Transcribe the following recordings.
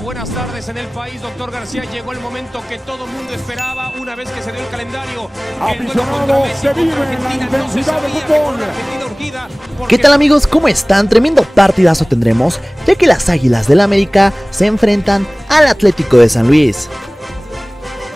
Buenas tardes en el país, doctor García. Llegó el momento que todo el mundo esperaba una vez que se dio el calendario. El Messi, se vive la. No fútbol. la urgida, ¿Qué tal amigos? ¿Cómo están? Tremendo partidazo tendremos, ya que las Águilas del América se enfrentan al Atlético de San Luis.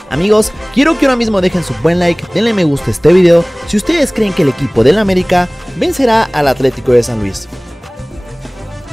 Amigos, quiero que ahora mismo dejen su buen like, denle me gusta a este video si ustedes creen que el equipo del América vencerá al Atlético de San Luis.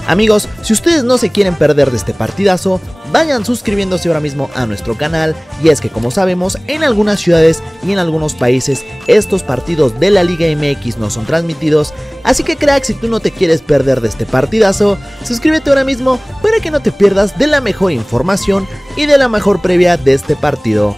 Amigos, si ustedes no se quieren perder de este partidazo, vayan suscribiéndose ahora mismo a nuestro canal y es que como sabemos en algunas ciudades y en algunos países estos partidos de la Liga MX no son transmitidos, así que crack si tú no te quieres perder de este partidazo, suscríbete ahora mismo para que no te pierdas de la mejor información y de la mejor previa de este partido.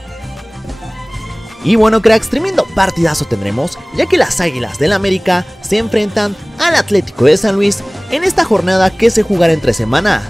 Y bueno cracks, tremendo partidazo tendremos, ya que las Águilas del América se enfrentan al Atlético de San Luis en esta jornada que se jugará entre semana.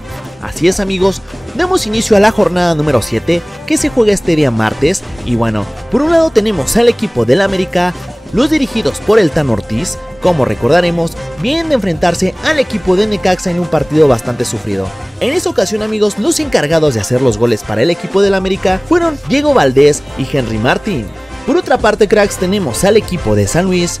Así es amigos, damos inicio a la jornada número 7 que se juega este día martes y bueno, por un lado tenemos al equipo del América, los dirigidos por el Tan Ortiz, como recordaremos, vienen de enfrentarse al equipo de Necaxa en un partido bastante sufrido. En esa ocasión amigos, los encargados de hacer los goles para el equipo del América fueron Diego Valdés y Henry Martín. Por otra parte, cracks, tenemos al equipo de San Luis,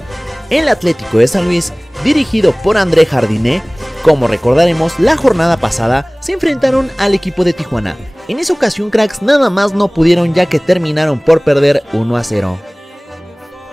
el Atlético de San Luis, dirigido por André Jardiné. Como recordaremos, la jornada pasada se enfrentaron al equipo de Tijuana. En esa ocasión, cracks, nada más no pudieron ya que terminaron por perder 1 a 0.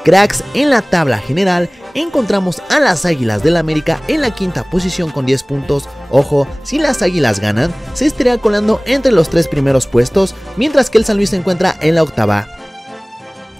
Cracks, en la tabla general encontramos a las Águilas del América en la quinta posición con 10 puntos. Ojo, si las Águilas ganan, se estaría colando entre los tres primeros puestos, mientras que el San Luis se encuentra en la octava.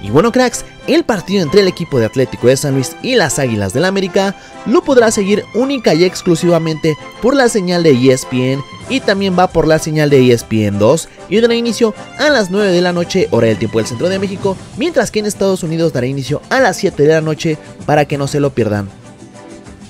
Y bueno cracks, el partido entre el equipo de Atlético de San Luis y las Águilas del América lo podrá seguir única y exclusivamente por la señal de ESPN y también va por la señal de ESPN 2 y dará inicio a las 9 de la noche hora del tiempo del centro de México, mientras que en Estados Unidos dará inicio a las 7 de la noche para que no se lo pierdan.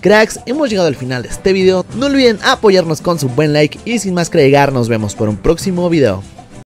Cracks, hemos llegado al final de este video, no olviden apoyarnos con su buen like y sin más que nos vemos por un próximo video.